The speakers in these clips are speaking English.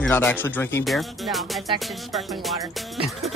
You're not actually drinking beer? No, it's actually sparkling water. What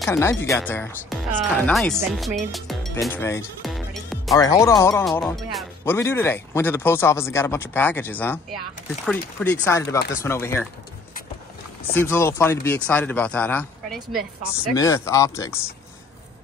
kind of knife you got there? It's Uh, kind of nice. Benchmade. Bench made. Ready? All right, hold on, hold on, hold on. We have. What do we do today? Went to the post office and got a bunch of packages, huh? Yeah. You're pretty pretty excited about this one over here. Seems a little funny to be excited about that, huh? Ready? Smith. Optics. Smith Optics.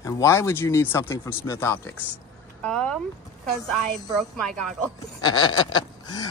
And why would you need something from Smith Optics? Um, because I broke my goggles.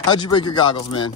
How'd you break your goggles, man?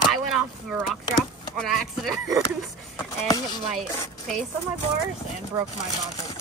I went off of a rock drop on accident and hit my face on my bars and broke my goggles.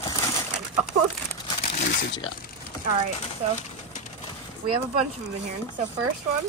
Let me see what you got. All right, so we have a bunch of them in here. So first one,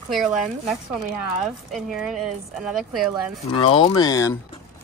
clear lens. Next one we have in here is another clear lens. Oh man.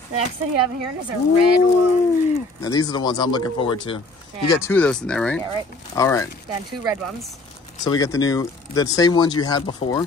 The next one you have here is a red one. Now these are the ones I'm looking forward to. You got two of those in there, right? Yeah, right. All right. Then two red ones. So we got the new, the same ones you had before,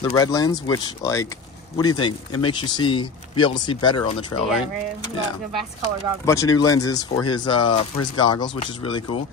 the red lens, which like, what do you think? It makes you see, be able to see better on the trail, yeah, right? right. Yeah. the best color goggles. bunch of new lenses for his uh, for his goggles, which is really cool.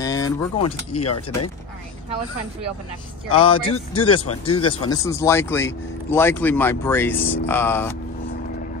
And we're going to the ER today. All right. How much one should we open next? Your Uh, do do this one. Do this one. This is likely likely my brace. Uh,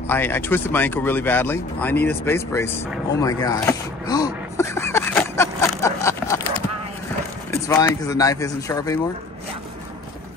I, I twisted my ankle really badly. I need a space brace. Oh my gosh. it's fine because the knife isn't sharp anymore. Yeah.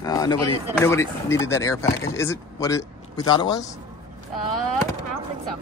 Uh, nobody And is it a nobody needed that air package. Is it what it we thought it was? Uh, I don't think so.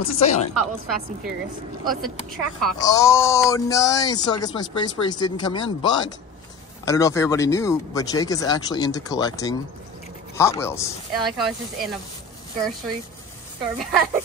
What's it say on it? Hot Wheels Fast and Furious. Oh, it's a Trackhawk. Oh, nice. So I guess my space brace didn't come in, but I don't know if everybody knew, but Jake is actually into collecting Hot Wheels. Yeah, Like I was just in a grocery store bag.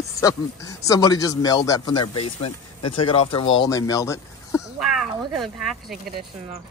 Some somebody just mailed that from their basement. They took it off their wall and they mailed it. wow, look at the packaging condition though.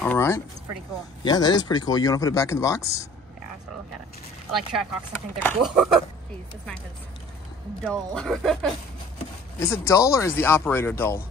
All right. It's pretty cool. Yeah, that is pretty cool. You want to put it back in the box? Yeah, that's what I look at it. I like Trackhawks. I think they're cool. Jeez, this knife is dull. Is it dull or is the operator dull?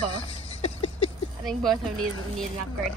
both. I think both of them need, need an upgrade.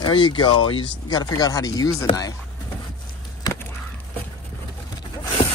There you go. You just got to figure out how to use the knife.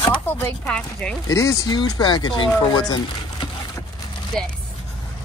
Awful big packaging. It is huge packaging for what's in. This.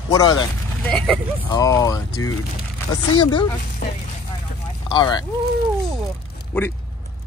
What are they? This. Oh, dude. Let's see them, dude. I'm just setting it right on my- All right. Ooh. What do you,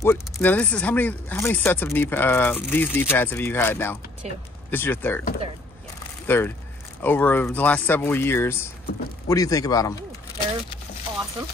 what? Now this is how many how many sets of knee uh, these knee pads have you had now? Two. This is your third. Third. Yeah. Third. Over the last several years, what do you think about them? They're awesome.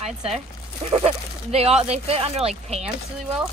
I'd say. they all they fit under like pants really well.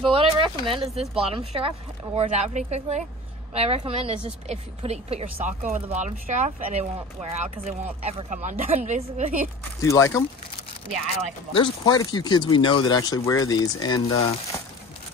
But what I recommend is this bottom strap It wears out pretty quickly. What I recommend is just if you put it, put your sock over the bottom strap and it won't wear out because it won't ever come undone. Basically. Do you like them? Yeah, I like them. Both. There's quite a few kids we know that actually wear these, and uh,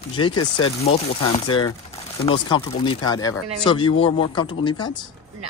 Jake has said multiple times they're the most comfortable knee pad ever. You know I So have you wore more comfortable knee pads? No.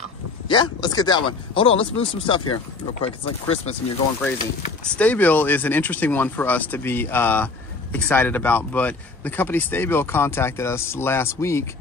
Yeah, let's get that one. Hold on, let's move some stuff here real quick. It's like Christmas and you're going crazy. STA-BIL is an interesting one for us to be uh, excited about, but the company STA-BIL contacted us last week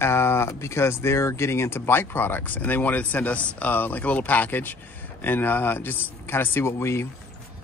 uh, because they're getting into bike products and they wanted to send us uh, like a little package and uh, just kind of see what we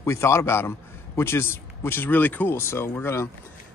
we thought about them, which is which is really cool. So we're gonna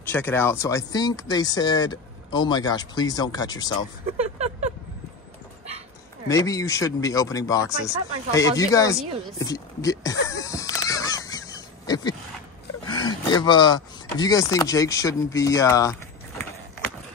check it out. So I think they said, "Oh my gosh, please don't cut yourself." Maybe you shouldn't be opening boxes. cut myself, Hey, if you guys, if you get, if if uh, if you guys think Jake shouldn't be uh,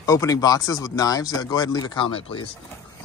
opening boxes with knives, uh, go ahead and leave a comment, please.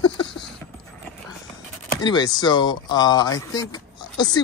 anyway, so uh, I think let's see.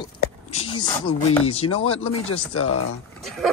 Jeez Louise, you know what? Let me just uh,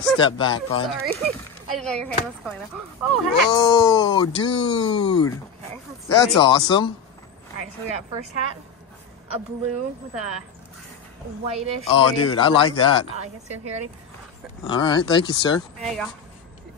step back, bud. Sorry. I didn't know your hand was coming up. Oh, heck. Whoa, dude, Okay, that's awesome. All right, so we got first hat, a blue with a whitish. Oh, dude, I like that. I guess you're ready. All right, thank you, sir. There you go.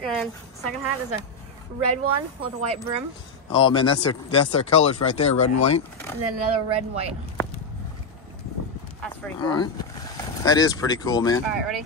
And second hat is a red one with a white brim, Oh man, that's their that's their colors right there, red and white. and then another red and white. That's pretty cool. All right, that is pretty cool, man. All right, ready?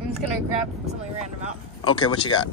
I'm just gonna grab something random out. Okay, what you got?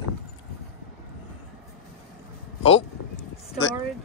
Oh, Storage.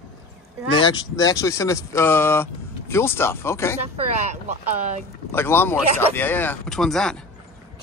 They that- actually they actually sent us uh, fuel stuff. Okay, that for uh, uh, like lawnmower Yeah. stuff. Yeah, yeah. Which one's that?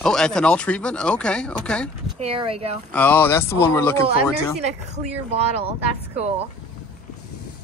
Oh, ethanol treatment. Okay, okay. Here we go. Oh, that's the one we're looking Oh, forward I've never to. seen a clear bottle. That's cool.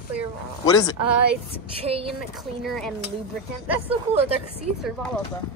Clear bottle. What is it? Uh, it's chain cleaner and lubricant. That's so cool. They're see-through bottles though.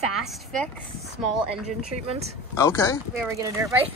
Fast fix, small engine treatment. Okay. If we ever get a dirt bike.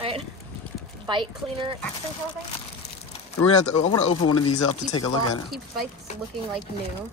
right? Bike cleaner, action kind of thing. We're gonna have to, I want to open one of these up to take a look at it. Keeps bikes looking like new.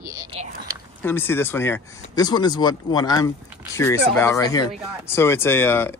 Yeah. Let me see this one here. This one is what one I'm curious all about right here. So it's a, uh,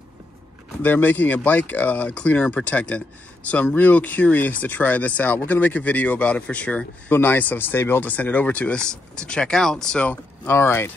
they're making a bike uh, cleaner and protectant. So I'm real curious to try this out. We're gonna make a video about it for sure. Real nice of STA-BIL to send it over to us to check out. So, all right.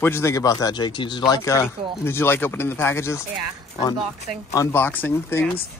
What'd you think about that, Jake? Did you like? Uh, cool. Did you like opening the packages? Yeah. On- Unboxing. Unboxing things.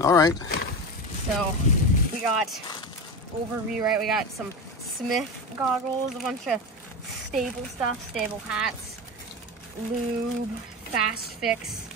All right. So we got overview, right? We got some Smith goggles, a bunch of STA-BIL stuff, STA-BIL hats, lube, fast fix,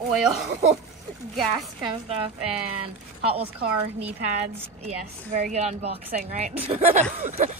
oil, gas kind of stuff, and Hot Wheels car knee pads. Yes, very good unboxing, right?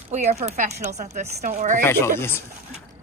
we are professionals at this. Don't worry. Professional. yes.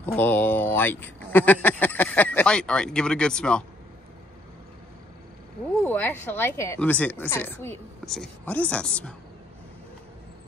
Like. right. All right. Give it a good smell. Ooh, I actually like it. Let me see. it. Let's see. It. sweet. Let's see. What is that smell?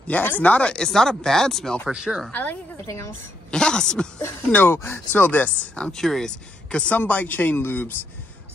Yeah, it's not a it's not a bad smell for sure. I like it because everything else. Yeah, sm- no, smell this. I'm curious because some bike chain lubes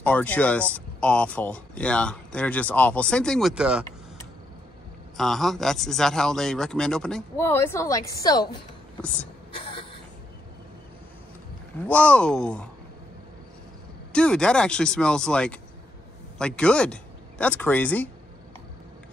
are terrible. just awful. Yeah, they're just awful. Same thing with the. Uh huh. That's is that how they recommend opening? Whoa, it smells like soap. Whoa, dude, that actually smells like like good. That's crazy.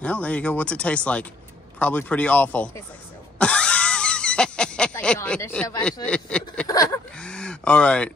Well, there you go. What's it taste like? Probably pretty awful. Tastes like soap. it's like Dawn soap, actually. All right.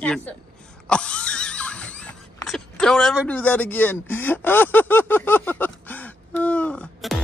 Don't ever do that again.